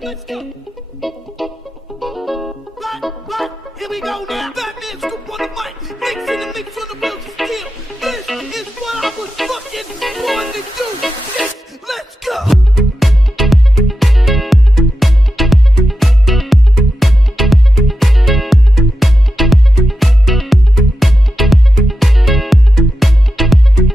Let's go. Here we go now. The mic. Mix in the mix on the wheels steel. This is what I was fucking born to do.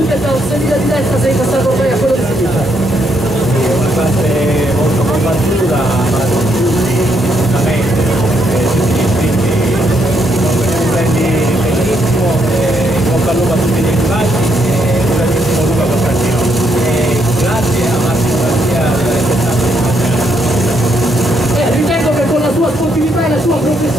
Navigatore, tu che dal sedile di destra sei passato ormai a quello di sinistra. una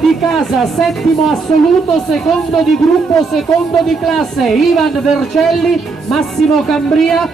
di casa, settimo assoluto, secondo di gruppo, secondo di classe, Ivan Vercelli, Massimo Cambria,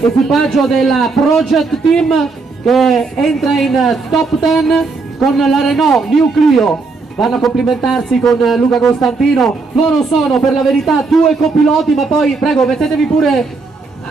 equipaggio della Project Team che entra in top 10 con la Renault New Clio vanno a complimentarsi con Luca Costantino. Loro sono per la verità due copiloti, ma poi prego mettetevi pure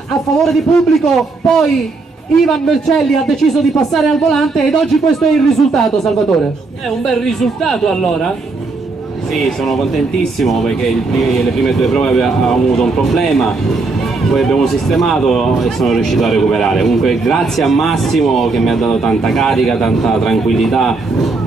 a favore di pubblico. Poi Ivan Vercelli ha deciso di passare al volante ed oggi questo è il risultato, Salvatore. È un bel risultato allora? Sì, sono contentissimo perché il primi- le prime due prove avevamo avuto un problema, poi abbiamo sistemato e sono riuscito a recuperare. Comunque grazie a Massimo che mi ha dato tanta carica, tanta tranquillità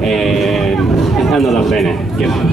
e è andata bene,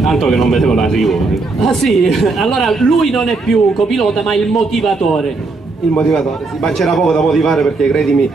tanto che non vedevo l'arrivo. Ah sì, allora lui non è più copilota ma il motivatore. Il motivatore, sì, ma c'era poco da motivare perché credimi,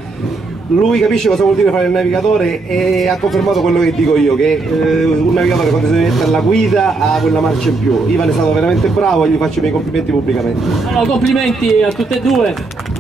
lui capisce cosa vuol dire fare il navigatore e ha confermato quello che dico io, che eh, un navigatore quando si mette alla guida ha quella marcia in più. Ivan è stato veramente bravo e gli faccio i miei complimenti pubblicamente. Allora complimenti a tutte e due,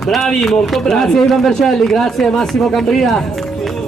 bravi, molto bravi. Grazie Ivan Vercelli, grazie Massimo Cambria,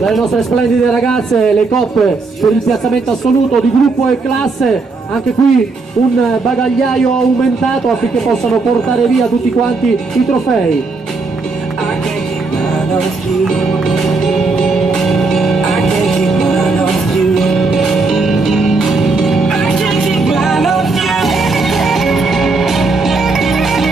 dalle nostre splendide ragazze, le coppe per il piazzamento assoluto di gruppo e classe. Anche qui un bagagliaio aumentato affinché possano portare via tutti quanti i trofei.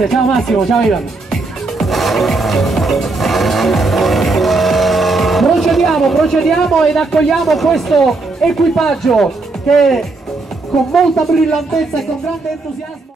Grazie, ciao Massimo, ciao Ivan. Procediamo, procediamo ed accogliamo questo equipaggio che con molta brillantezza e con grande entusiasmo